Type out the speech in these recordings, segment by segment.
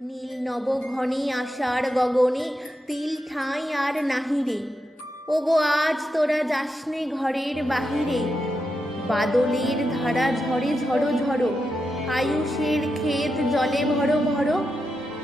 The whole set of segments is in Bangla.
নীল নব নবঘনে আষাঢ় গগনে, তিল ঠাঁই আর নাহিরে ওগো, আজ তোরা যাসনে ঘরের বাহিরে। বাদলের ধারা ঝরে ঝড়ো ঝড়ো আয়ুষের ক্ষেত জলে ভরো ভরো।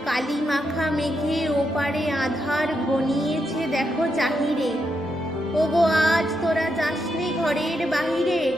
কালী মাখা মেঘে ওপারে আধার ঘনিয়েছে দেখো চাহিরে। ওগো, আজ তোরা যাসনে ঘরের বাহিরে।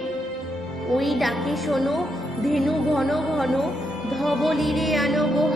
ওই ডাকে শোনো, ধেনু ঘন ঘন, ধবলিরে আনো গোহালে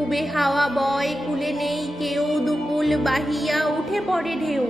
উবে হাওয়া বয়, কুলে নেই কেউ, দুকুল বাহিয়া উঠে পড়ে ঢেউ।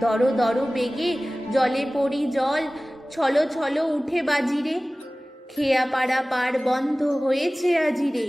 দর দর বেগে জলে পড়ি জল, ছলো ছলো উঠে বাজিরে। খেয়া পাড়া পার বন্ধ হয়েছে আজিরে।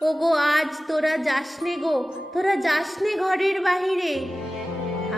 ওগো, আজ তোরা যাসনে গো, তোরা যাসনে ঘরের বাহিরে।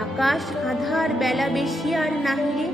আকাশ আধার বেলা বেশি আর নাহিরে।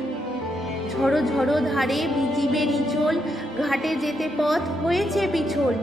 ঝড়ো ঝড়ো ধারে ভিজিবে নিচল, ঘাটে যেতে পথ হয়েছে পিছল।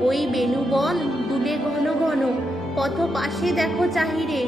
ওই বেনুবন দুলে ঘন ঘন পথ পাশে দেখো চাহিরে।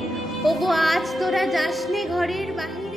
ওগো, আজ তোরা যাসনে ঘরের বাহিরে।